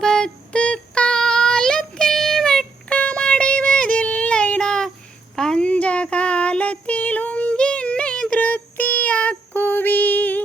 ஆபத்து காலத்தில் வெட்கமடைவதில்லைடா. பஞ்ச காலத்திலும் என்னை திருப்தியாக்குவி.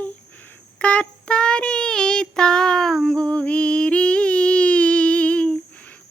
கர்த்தரே தாங்குவீரீ.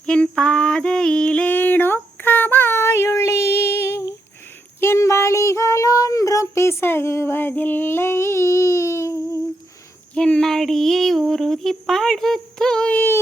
என் பாதையிலே நோக்கமாயுள்ளே. என் வழிகளொன்றும் பிசகுவதில்லை. என் அடியை உறுதிப்படுத்துவீரே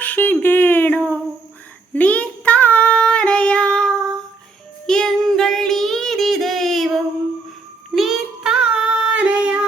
யெகோவா ஷிகேனோ நீத்தாரையா எங்கள் நீதி தெய்வம் நீத்தாரையா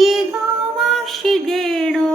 யெகோவா ஷிகேனோ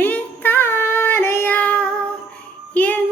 நீத்தாரையா எங்கள்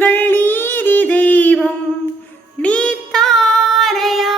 எங்கள் நீதி தெய்வம் நீத்தானையா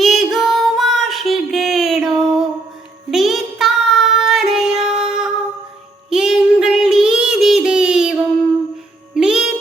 யெகோவா ஷிகேடோ நீத்தானையா எங்கள் நீதி தெய்வம் நீத்தானையா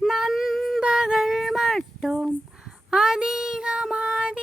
நண்பர்கள் மட்டும் அதிகமாதிகமாய்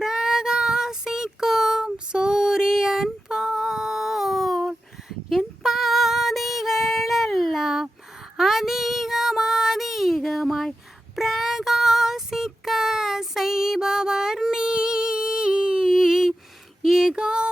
பிரகாசிக்கும் சோ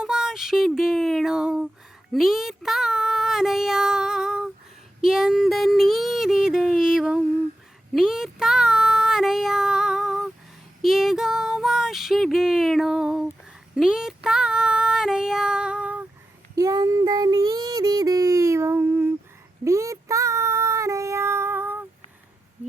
யெகோவா நீ தானையா எந்த நீதி தெய்வம் நீ தானையா நீர்த்தானையா? யெகோவா நீ தானையா எந்த நீதி தெய்வம் நீ தானையா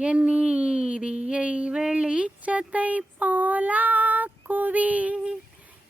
என் நீதியை வெளிச்சத்தை போலாக்குவி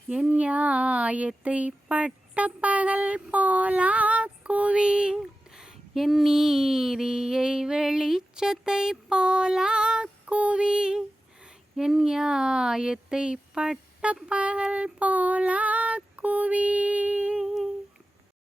என் நியாயத்தை பட்ட பகல் போலாக்குவி. என் நீதியை வெளிச்சத்தை போலாக்குவி. என் நியாயத்தை பட்ட பகல் போலா